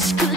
しく